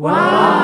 Wow!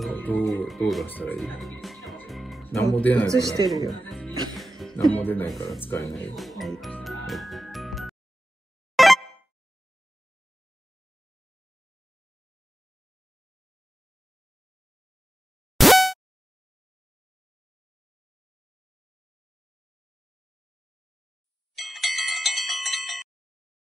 どう、どう出したらいい？何も出ないから。映してるよ。何も出ないから使えないよ。はい。はい